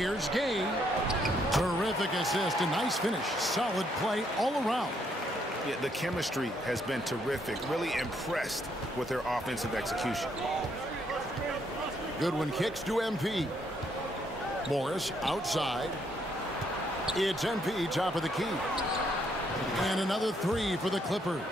Here's Gay. Terrific assist. A nice finish. Solid play all around. Yeah, the chemistry has been terrific. Really impressed with their offensive execution. Goodwin kicks to MP. Morris outside. It's MP top of the key. And another three for the Clippers.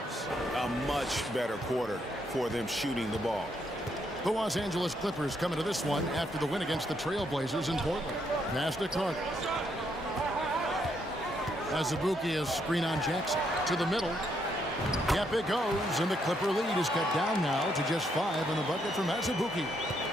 A much better quarter for them shooting the ball. The Los Angeles Clippers coming to this one after the win against the Trailblazers in Portland. Pass to Carter. Azubuike is screen on Jackson. To the middle. Yep, it goes. And the Clipper lead is cut down now to just five on the bucket from Azubuike.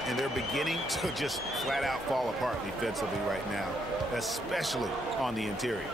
And they're beginning to just flat out fall apart defensively right now, especially on the interior.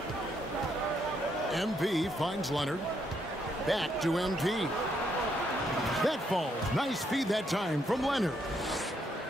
MP finds Leonard. Back to MP. That falls. Nice feed that time from Leonard.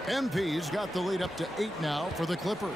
MP's got the lead up to eight now for the Clippers.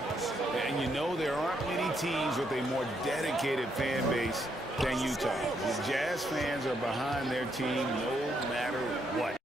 And you know there aren't many teams with a more dedicated fan base than Utah. The Jazz fans are behind their team no matter what.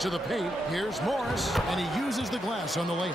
To the paint, here's Morris, and he uses the glass on the layup.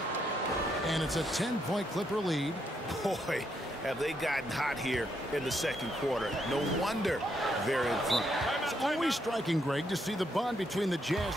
And it's a 10-point Clipper lead. Boy, have they gotten hot here in the second quarter. No wonder they're in front. It's always striking, Greg, to see the bond between the Jazz.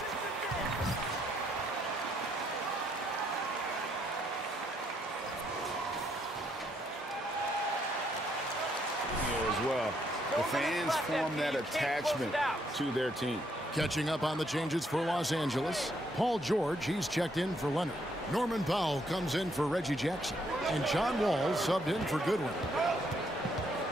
as well. The fans form that attachment to their team. Catching up on the changes for Los Angeles. Paul George, he's checked in for Leonard. Norman Powell comes in for Reggie Jackson. And John Wall subbed in for Goodwin.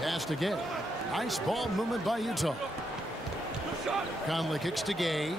Passed again. Nice ball movement by Utah. Conley kicks to Gay.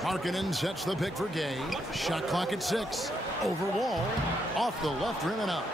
Markkanen sets the pick for Gay. Shot clock at six. Over Wall. Off the left rim and out.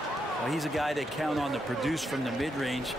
Well, he's a guy they count on to produce from the mid-range.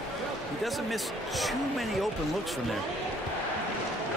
He doesn't miss too many open looks from there.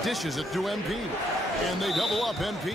Dishes it to MP. And they double up MP.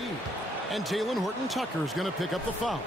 And Talen Horton Tucker is going to pick up the foul.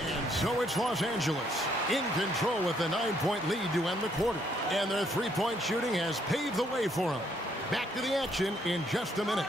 And so it's Los Angeles in control with a nine-point lead to end the quarter. And their three-point shooting has paved the way for them. Back to the action in just a minute.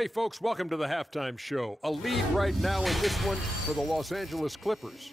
Hey, folks, welcome to the halftime show. A lead right now in this one for the Los Angeles Clippers.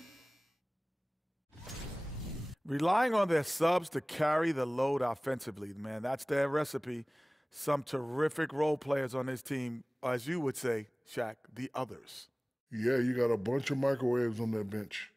Relying on their subs to carry the load offensively, man, that's their recipe. Some terrific role players on this team, as you would say, Shaq, the others. Yeah, you got a bunch of microwaves on that bench.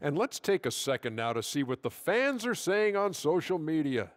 And let's take a second now to see what the fans are saying on social media.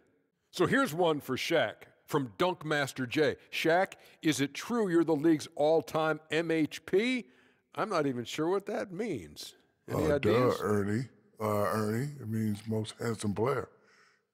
So here's one for Shaq from Dunkmaster J. Shaq, is it true you're the league's all-time MHP? I'm not even sure what that means. Any uh, ideas? Duh, Ernie. Uh, Ernie, it means most handsome player.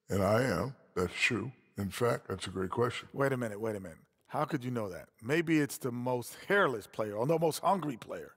And I am. That's true. In fact, that's a great question. Wait a minute, wait a minute. How could you know that? Maybe it's the most hairless player or the most hungry player.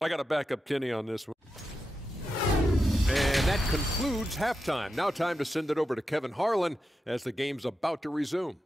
I got to back up Kenny on this one. And that concludes halftime. Now time to send it over to Kevin Harlan as the game's about to resume.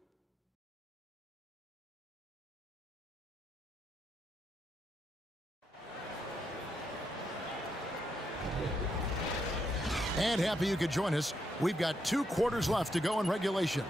And happy you could join us. We've got two quarters left to go in regulation.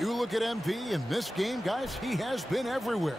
You look at MP in this game, guys, he has been everywhere.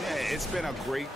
Yeah, it's been a great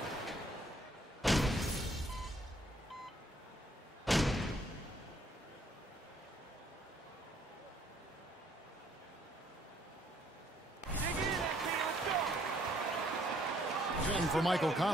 for Michael Conley.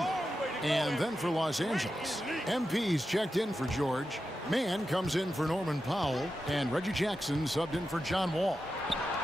And then for Los Angeles. MP's checked in for George. Mann comes in for Norman Powell. And Reggie Jackson subbed in for John Wall.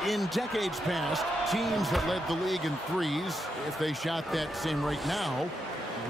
In decades past, teams that led the league in threes, if they shot that same rate now,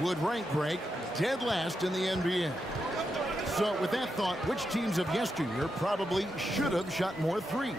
would rank Greg dead last in the NBA. So with that thought, which teams of yesteryear probably should have shot more threes?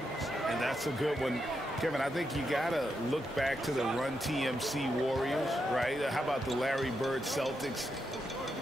And that's a good one. Kevin, I think you got to look back to the Run TMC Warriors, right? How about the Larry Bird Celtics?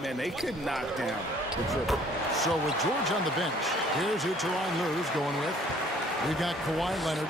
Man, they could knock down the triple. So with George on the bench, here's who Tyronn Lue's going with. We've got Kawhi Leonard.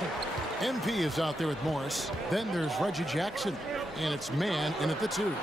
MP is out there with Morris. Then there's Reggie Jackson. And it's Mann in at the two.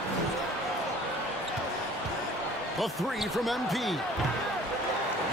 The three from MP.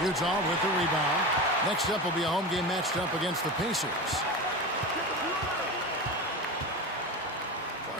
Utah with the rebound. Next up will be a home game matched up against the Pacers.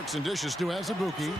Clarkson dishes to Azubuike.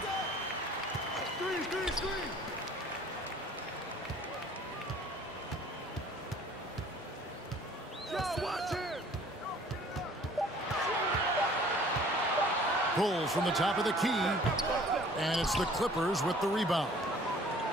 Pulls from the top of the key. And it's the Clippers with the rebound.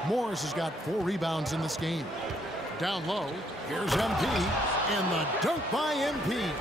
Morris has got four rebounds in this game. Down low, here's MP, and the dunk by MP.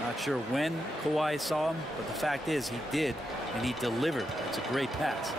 Not sure when Kawhi saw him, but the fact is he did, and he delivered. It's a great pass.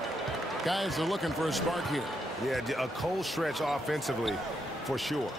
Guys are looking for a spark here. Yeah, a cold stretch offensively, for sure.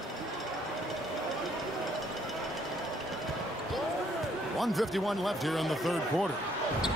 151 left here in the third quarter.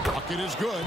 Bucket is good.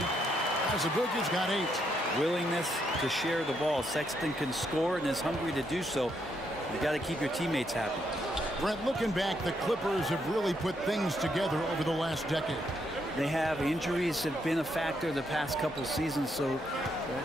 Azubuike's got eight. Willingness to share the ball. Sexton can score and is hungry to do so. You got to keep your teammates happy. Brent, looking back, the Clippers have really put things together over the last decade. They have injuries have been a factor the past couple seasons, so uh,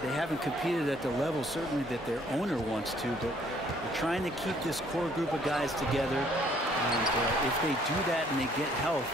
they haven't competed at the level certainly that their owner wants to. But they're trying to keep this core group of guys together. And uh, if they do that and they get health,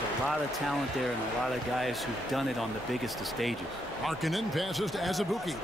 there's a lot of talent there and a lot of guys who've done it on the biggest of stages. Markkanen passes to Azubuike.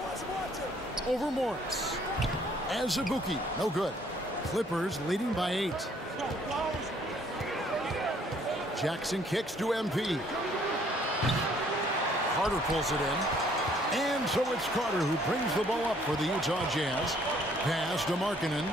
Over Morris. Azubuike, no good. Clippers leading by eight. Jackson kicks to MP. Carter pulls it in. And so it's Carter who brings the ball up for the Utah Jazz. Pass to Markkanen.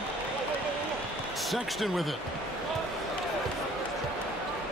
Sexton with it.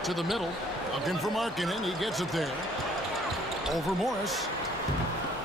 To the middle. Looking for Markkanen. He gets it there. Over Morris.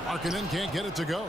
Markkanen can't get it to go.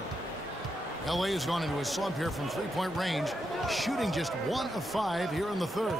LA has gone into a slump here from three-point range, shooting just one of five here in the third.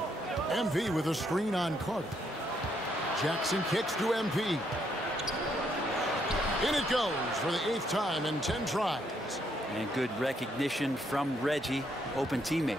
MP with a screen on Carter. Jackson kicks to MP. In it goes for the eighth time in 10 tries. And good recognition from Reggie, open teammate.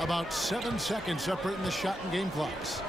About seven seconds separating the shot and game clocks.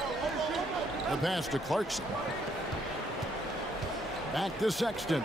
The pass to Clarkson. Back to Sexton.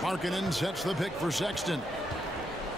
Markkanen sets the pick for Sexton.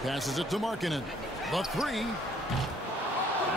Passes it to Markkanen. The three.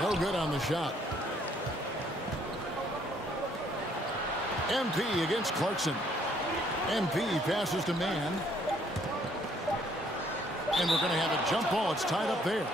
No good on the shot. MP against Clarkson. MP passes to Mann. And we're going to have a jump ball. It's tied up there.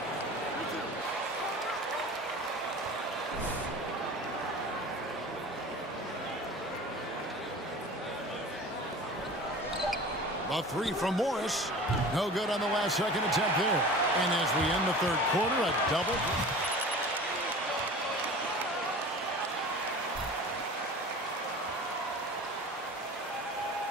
A three from Morris. No good on the last second attempt there. And as we end the third quarter, a double.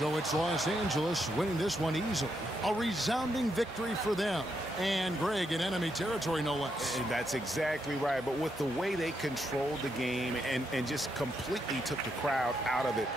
So it's Los Angeles winning this one easily. A resounding victory for them. And Greg in enemy territory, no less. And that's exactly right. But with the way they controlled the game and, and just completely took the crowd out of it,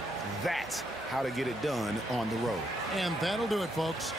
that's how to get it done on the road. And that'll do it, folks.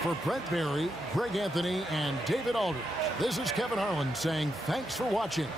For Brent Barry, Greg Anthony, and David Aldridge, this is Kevin Harlan saying thanks for watching.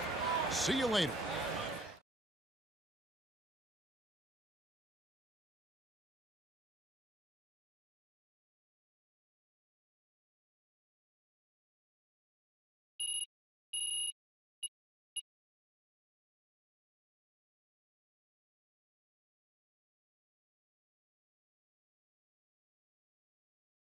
See you later.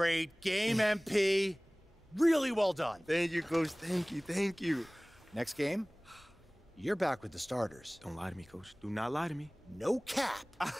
Great game, MP. Really well done. Thank you, Coach. Thank you. Thank you. Next game, you're back with the starters. Don't lie to me, Coach. Do not lie to me. No cap.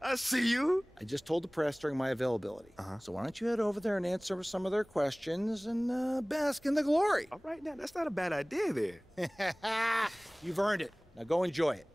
I see you. I just told the press during my availability. Uh-huh. So why don't you head over there and answer some of their questions and uh, bask in the glory? All right, now that's not a bad idea there. You've earned it. Now go enjoy it.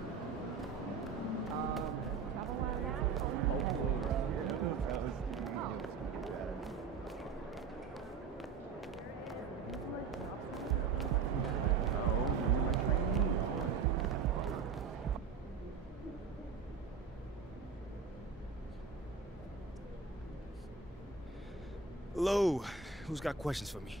Who's got questions for me?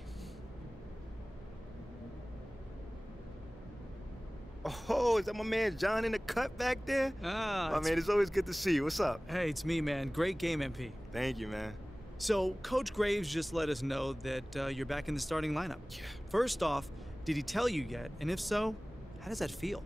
Oh, is that my man John in the cut back there? Ah, my man, it's always good to see you. What's up? Hey, it's me, man. Great game, MP. Thank you, man. So, Coach Graves just let us know that uh, you're back in the starting lineup. Yeah. First off, did he tell you yet? And if so, how does that feel?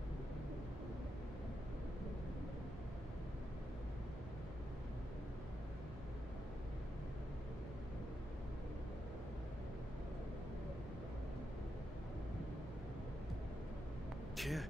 Yeah.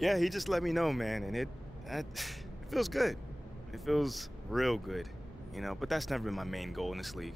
Yeah, he just let me know, man, and it, it feels good. It feels real good, you know. But that's never been my main goal in this league.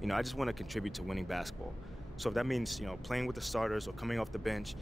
You know, I just want to contribute to winning basketball. So if that means, you know, playing with the starters or coming off the bench,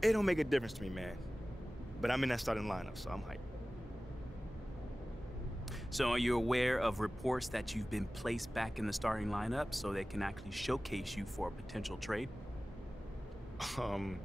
it don't make a difference to me, man. But I'm in that starting lineup, so I'm hyped. So are you aware of reports that you've been placed back in the starting lineup so they can actually showcase you for a potential trade? Um,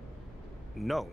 no.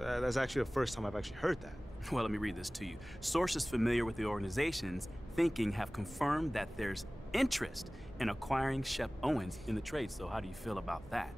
Uh, that's actually the first time I've actually heard that. Well, let me read this to you. Sources familiar with the organization's thinking have confirmed that there's interest in acquiring Shep Owens in the trade. So how do you feel about that?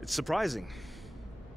It's surprising.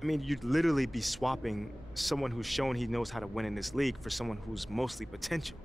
I mean, you'd literally be swapping someone who's shown he knows how to win in this league for someone who's mostly potential.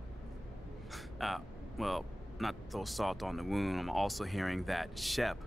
Uh, well, not to throw salt on the wound, I'm also hearing that Shep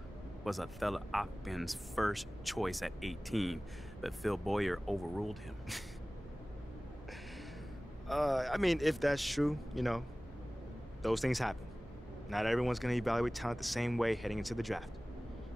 was Othello Akpin's first choice at 18, but Phil Boyer overruled him. uh, I mean, if that's true, you know, those things happen. Not everyone's gonna evaluate talent the same way heading into the draft.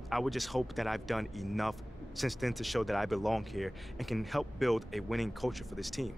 I would just hope that I've done enough since then to show that I belong here and can help build a winning culture for this team.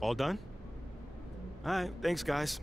All done? All right, thanks, guys.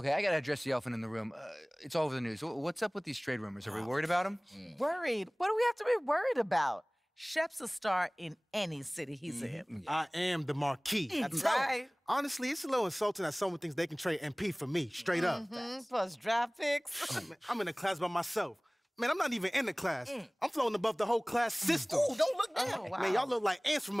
Okay, I gotta address the elephant in the room. Uh, it's all over the news. What's up with these trade rumors? Are we worried about them? Worried? What do we have to be worried about? Shep's a star in any city he's in. I am the marquee. Mm, That's right. right. Honestly, it's a little insulting that someone thinks they can trade MP for me, straight up. Mhm, Plus draft picks. Man, I'm in a class by myself. Man, I'm not even in the class. I'm floating above the whole class system. Ooh, don't look down. Man, y'all look like ants from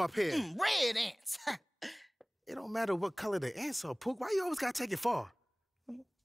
up here. Mm, red ants. it don't matter what color the ants are, Pook. Why you always gotta take it far?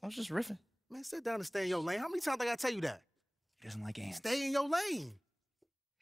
I was just riffing. Man, sit down and stay in your lane. How many times I gotta tell you that? He doesn't like ants. Stay in your lane.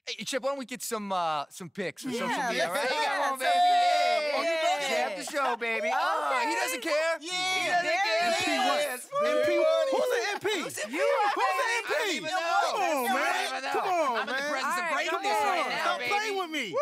Hey, Chip, why don't we get some uh, some pics for social Yeah, media, right? do You got one, baby. Yeah. Oh, you Yeah. know Champ the show, baby. Oh, he doesn't care. Yeah, he doesn't there care. he He is. is. MP? Who's the MP? Who's the You are, Who's the MP? I don't even know. Come on, man. Come on, man. I'm in the man. presence of greatness right on. now, Stop baby. playing with me.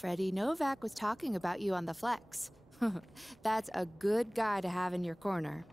Freddie Novak was talking about you on the flex. That's a good guy to have in your corner.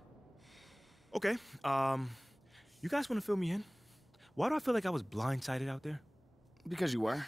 Okay, um, you guys want to fill me in? Why do I feel like I was blindsided out there? Because you were.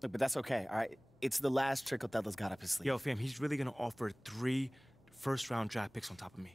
Look, but that's okay, all right? It's the last trick Othello's got up his sleeve. Yo, fam, he's really gonna offer three first-round draft picks on top of me.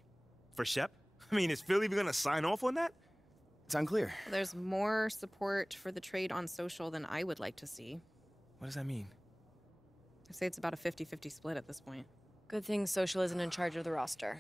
For Shep? I mean, is Phil even gonna sign off on that? It's unclear. There's more support for the trade on social than I would like to see. What does that mean? I'd say it's about a 50 50 split at this point. Good thing social isn't in charge of the roster.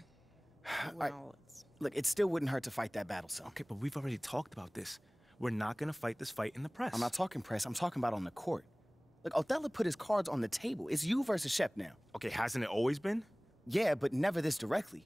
Well, it's. Look, it still wouldn't hurt to fight that battle, so. Okay, but we've already talked about this. We're not gonna fight this fight in the press. I'm not talking press, I'm talking about on the court. Look, Othello put his cards on the table. It's you versus Shep now. Okay, hasn't it always been? Yeah, but never this directly.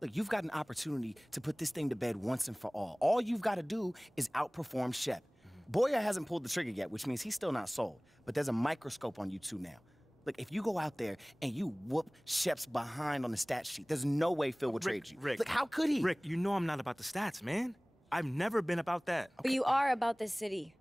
Look, you've got an opportunity to put this thing to bed once and for all. All you've got to do is outperform Shep. Mm-hmm. Boyer hasn't pulled the trigger yet, which means he's still not sold. But there's a microscope on you two now. Look, if you go out there and you whoop Shep's behind on the stat sheet, there's no way Phil would Rick, trade you. Rick, Look, how could he? Rick, you know I'm not about the stats, man. I've never been about that. But you are about this city.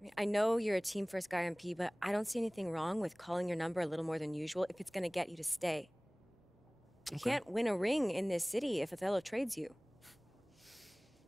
I, mean, I know you're a team first guy on P, but I don't see anything wrong with calling your number a little more than usual if it's going to get you to stay. You Okay. can't win a ring in this city if Othello trades you.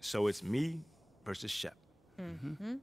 So it's me versus Shep. Mm-hmm.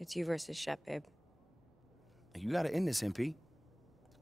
It's you versus Shep, babe. You got to end this, MP.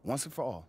Once and for all.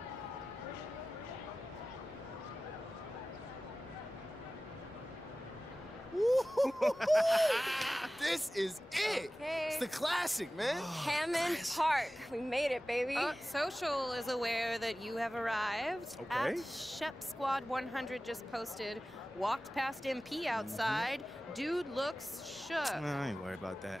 this is it. It's the classic, man. Hammond Park. We made it, baby. Uh, Social is aware that you have arrived. Okay. At Shep Squad 100 just posted, walked past MP outside. Dude looks shook. Nah, I ain't worried about that.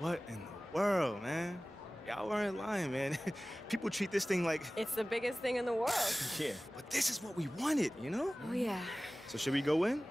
What in the world, man? Y'all weren't lying, man. People treat this thing like. It's the biggest thing in the world. Yeah. But this is what we wanted, you know? Oh, yeah. So should we go in?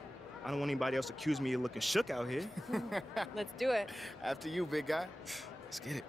I don't want anybody else to accuse me of looking shook out here. Let's do it. After you, big guy. Let's get it.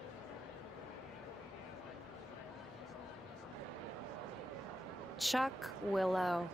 Chuck Willow.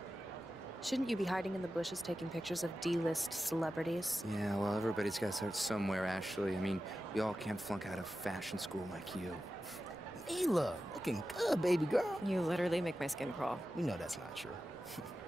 Shouldn't you be hiding in the bushes taking pictures of D-list celebrities? Yeah, well, everybody's got to start somewhere, Ashley. I mean, we all can't flunk out of fashion school like you. Mila, looking good, baby girl. You literally make my skin crawl. We know that's not true.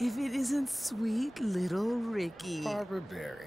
If it isn't sweet little Ricky. Barbara Berry.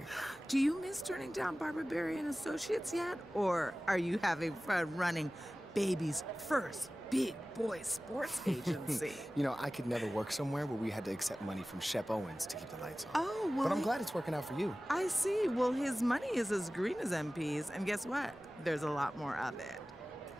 Do you miss turning down Barbara Berry and Associates yet? Or are you having fun running baby's first big boy sports agency? You know, I could never work somewhere where we had to accept money from Shep Owens to keep the lights on. Oh, well. But I'm glad it's working out for you. I see. Well, his money is as green as MP's, and guess what? There's a lot more of it.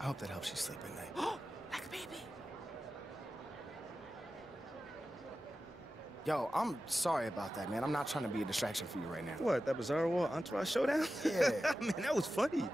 I hope that helps you sleep at night. Oh, like a baby. Yo, I'm sorry about that, man. I'm not trying to be a distraction for you right now. What, that Bizarro War Entourage Showdown? Yeah. man, that was funny.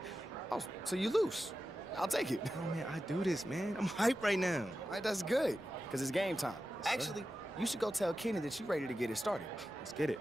Oh, so you lose. I'll take it. Oh, man, I do this, man. I'm hype right now. All right, that's good, because it's game time. Actually, you should go tell Kenny that you're ready to get it started. Let's get it.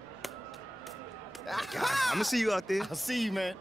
I'm gonna see you out there. I'll see you, man.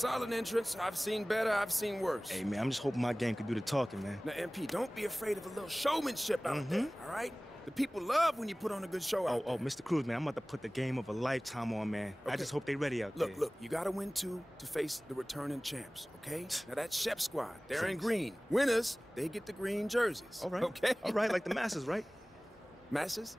Solid entrance. I've seen better, I've seen worse. Hey, man, I'm just hoping my game can do the talking, man. Now, MP, don't be afraid of a little showmanship out there, Mm-hmm. all right? The people love when you put on a good show out Oh, oh, Mr. Cruz, man, I'm about to put the game of a lifetime on, man. I just hope they're ready out Look, there. look, look, you gotta win two to face the returning champs, okay? Now that's Shep Squad. They're in green. Winners, they get the green jerseys. All right. Okay? All right, like the masses, right? Masses?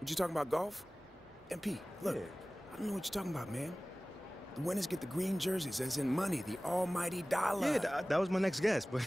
What you talking about, golf? MP, look, I don't know what you're talking about, man. The winners get the green jerseys, as in money, the almighty dollar. Yeah, that, that was my next guess, but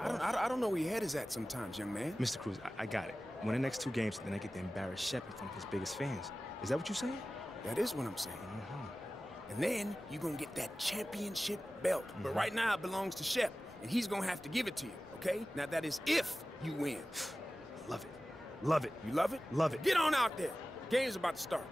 I don't, I don't, I don't know where your head is at sometimes, young man. Mr. Cruz, I, I got it. Win the next two games, then I get to embarrass Shep in front of his biggest fans. Is that what you're saying? That is what I'm saying. Mm-hmm. And then you're gonna get that championship belt. But mm-hmm. right now it belongs to Shep, and he's gonna have to give it to you, okay? Now that is if you win. Love it. Love it. You love it? Love it. Get on out there. Game's about to start.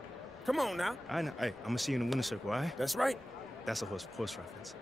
Come on now. I know. Hey, I'm gonna see you in the winner's circle, all right? That's right. That's a horse, horse reference.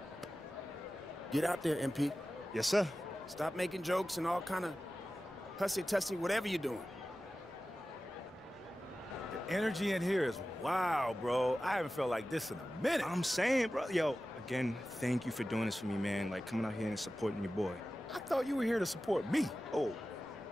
Get out there, MP. Yes, sir. Stop making jokes and all kind of hussy tussy, whatever you're doing. The energy in here is wow, bro. I haven't felt like this in a minute. I'm saying, bro. Yo, again, thank you for doing this for me, man. Like coming out here and supporting your boy. I thought you were here to support me. Oh,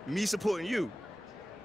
me supporting you.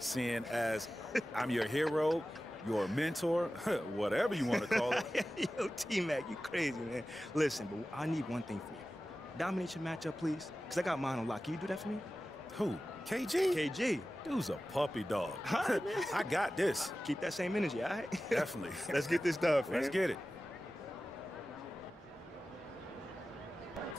Seeing as I'm your hero, your mentor, whatever you want to call it. Yo, T-Mac, you crazy, man. Listen, but I need one thing from you. Dominate your matchup, please. Because I got mine on lock. Can you do that for me? Who? KG? KG. Dude's a puppy dog. Huh? I got this. Keep that same energy, all right? Definitely. Let's get this done, Let's get it.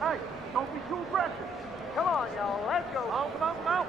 Hey, don't be too aggressive. Come on, y'all. Let's go. Come on, come on, come on.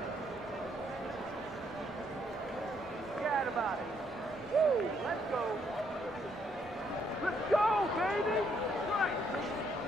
Forget about. Woo, let's go. Let's go, baby. Right.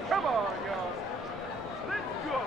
Come on, y'all. Let's go.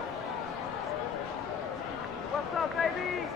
What's up, baby?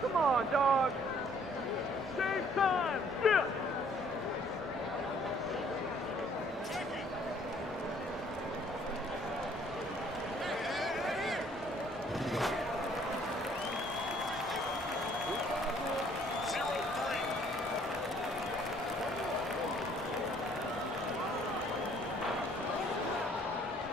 Come on, dog. Save time. Yeah.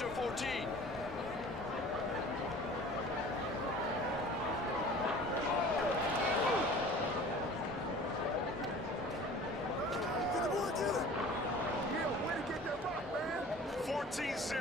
to 14. Get the boy, get. Yeah, way to get that rock, man. 14-0.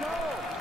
go.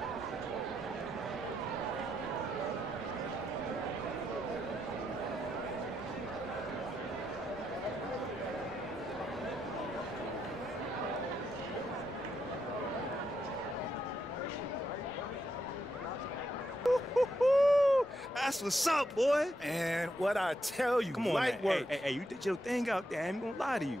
That's what's up, boy. And what I tell you, Come on, light man. work. Hey, hey, hey, you did your thing out there. I ain't gonna lie to you.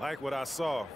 Like what I saw.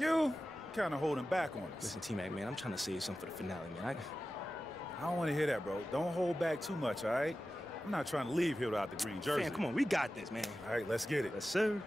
You kind of holding back on us. Listen, T-Mac, man, I'm trying to save something for the finale, man. I I don't want to hear that, bro. Don't hold back too much, all right? I'm not trying to leave here without the green jersey. fam, come on, we got this, man. All right, let's get it. Yes, sir.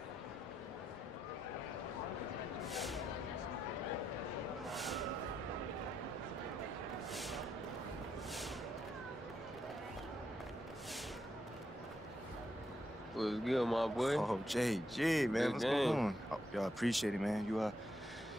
What's good, my boy? Oh, JG, man, Good what's game. going on? Oh, I appreciate it, man. You uh,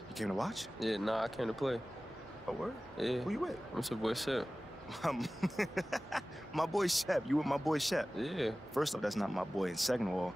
you came to watch? Yeah, nah, I came to play. Oh, word? Yeah. Who you with? I'm your boy Shep. my boy Shep. You with my boy Shep? Yeah. First off, that's not my boy. And second of all,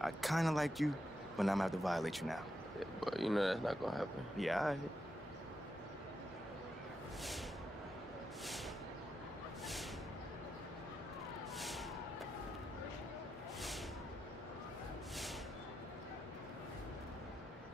I kind of like you, but now I'm gonna have to violate you now. Yeah, but you know that's not gonna happen. Yeah, all right.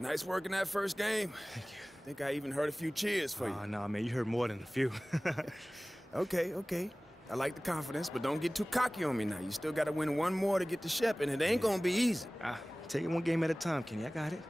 Nice work in that first game. Thank you. I think I even heard a few cheers for you. Oh, no, man, you heard more than a few. Okay, okay. I like the confidence, but don't get too cocky on me now. You still got to win one more to get to Shep, and it ain't gonna be easy. Ah, take it one game at a time, Kenny. I got it.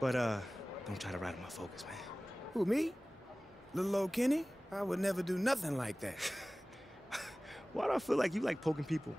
But uh, don't try to rattle my focus, man. Who, me? Little old Kenny? I would never do nothing like that. Why do I feel like you like poking people?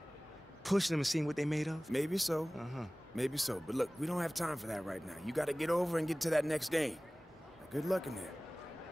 Pushing them and seeing what they made of? Maybe so. Uh-huh. Maybe so. But look, we don't have time for that right now. You got to get over and get to that next game. Now, good luck in there.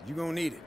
you gonna need it.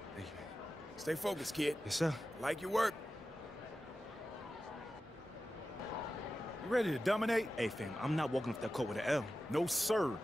Stay focused, kid. Yes, sir. Like your work. You ready to dominate? Hey, fam, I'm not walking off that court with an L. No, sir.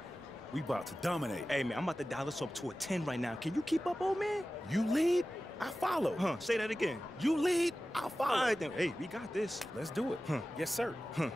We about to dominate. Hey, man, I'm about to dial this up to a 10 right now. Can you keep up, old man? You lead, I follow. Huh, say that again. You lead, I'll follow. All right, then. Hey, we got this. Let's do it. Huh. Yes, sir. Huh.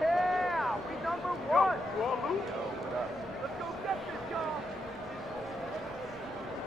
Yeah, we number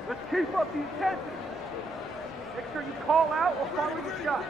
Let's keep up the intensity. Make sure you call out or follow your shot.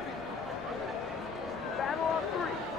Battle on three.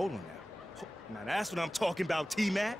Hold on now. Now that's what I'm talking about, T-Mac.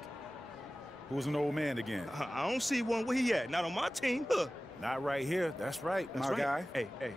Who's an old man again? I I don't see one. Where he at? Not on my team. Huh. Not right here. That's right, That's my right. guy. Hey, hey.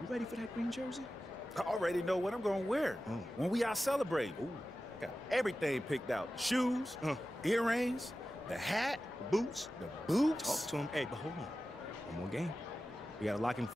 You ready for that green jersey? I already know what I'm gonna wear mm. when we out celebrating. Got everything picked out: shoes, earrings, the hat, boots, the boots. Talk to him. Hey, but hold on. One more game. We gotta lock him.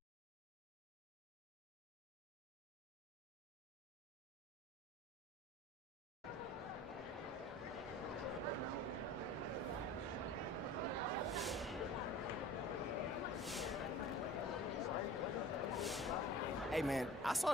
Hey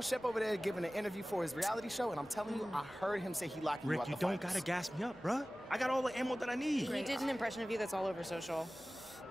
man, saw Shep over there giving an interview for his reality show, and I'm telling you, I heard him say he locked you Rick, out you the don't finals. gotta gas me up, bruh. I got all the ammo that I need. He did an impression of you that's all over social.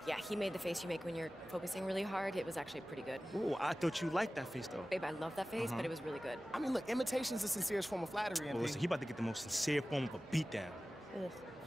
Yeah, he made the face you make when you're focusing really hard. It was actually pretty good. Ooh, I thought you liked that face, though. Babe, I love that face, Uh-huh. but it was really good. I mean, look, imitation's the sincerest form of flattery. Well, MP. listen, he about to get the most sincere form of a beatdown.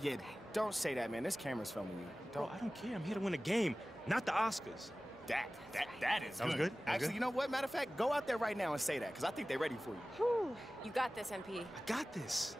Yeah, don't say that, man. This camera's filming you. Bro, I don't care. I'm here to win a game, not the Oscars. That, that, that is That was good? Actually, good? you know what? Matter of fact, go out there right now and say that, because I think they're ready for you. Whew. You got this, MP. I got this.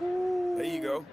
There you go.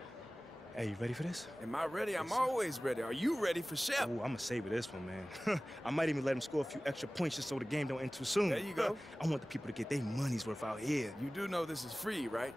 Hey, you ready for this? Am I ready? I'm always ready. Are you ready for Shep? Ooh, I'm gonna savor this one, man. I might even let him score a few extra points just so the game don't end too soon. There you go. I want the people to get their money's worth out here. You do know this is free, right?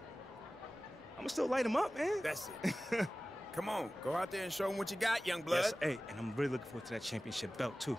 I'm gonna still light him up, man. That's it. Come on, go out there and show them what you got, young blood. Yes, hey, and I'm really looking forward to that championship belt too.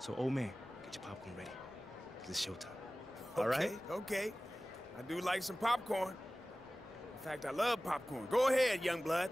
So, old man, get your popcorn ready. It's showtime. All right? Okay, okay. I do like some popcorn. In fact, I love popcorn. Go ahead, young blood.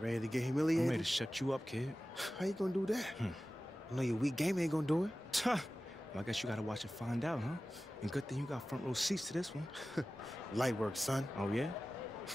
Ready to get humiliated? I'm ready to shut you up, kid. How you gonna do that? Hmm. I know your weak game ain't gonna do it. Well, I guess you gotta watch and find out, huh? And good thing you got front row seats to this one. Light work, son. Oh, yeah?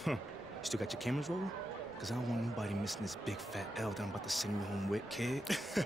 you still got your cameras rolling? Because I don't want nobody missing this big fat L that I'm about to send you home with, kid.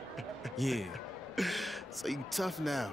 yeah. So you tough now.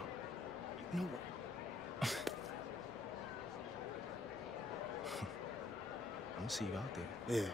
You know what? I'm gonna see you out there. Yeah.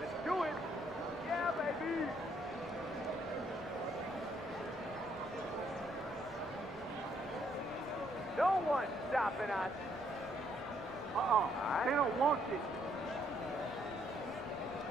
Let's do it. Yeah, baby. No one's stopping us. Uh-uh. They don't want it.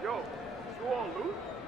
Yo, you all loose?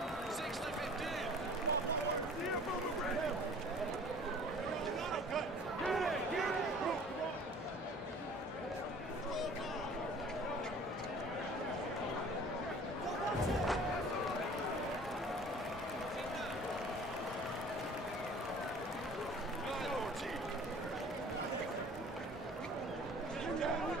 Yeah.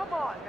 Come on,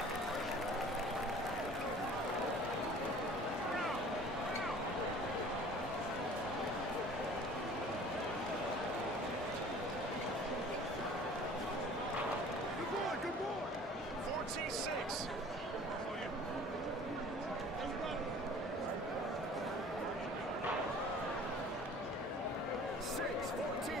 6-14.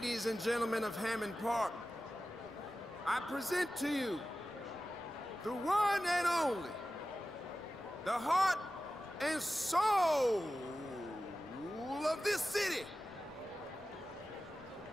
Ladies and gentlemen of Hammond Park, I present to you the one and only, the heart and soul of this city,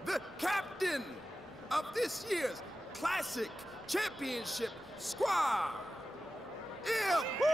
the captain of this year's Classic Championship squad, MP!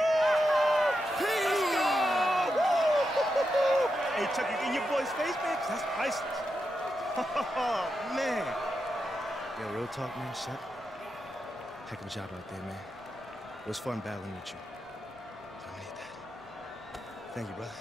Hey, Chuck, you in your boy's face, man? that's priceless. Oh, man. Yo, real talk, man, Shep. Heck of a job out there, man. It was fun battling with you. I need that. Thank you, brother.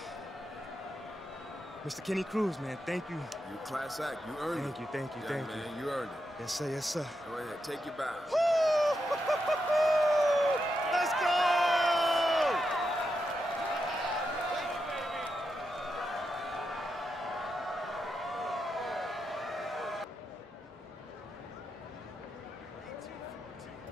Mr. Kenny Cruz, man, thank you. You class act, you earned it. Thank it. you, thank you, Yeah, thank man, you. you earned it. Yes, sir, yes, sir. Go ahead, take your bow.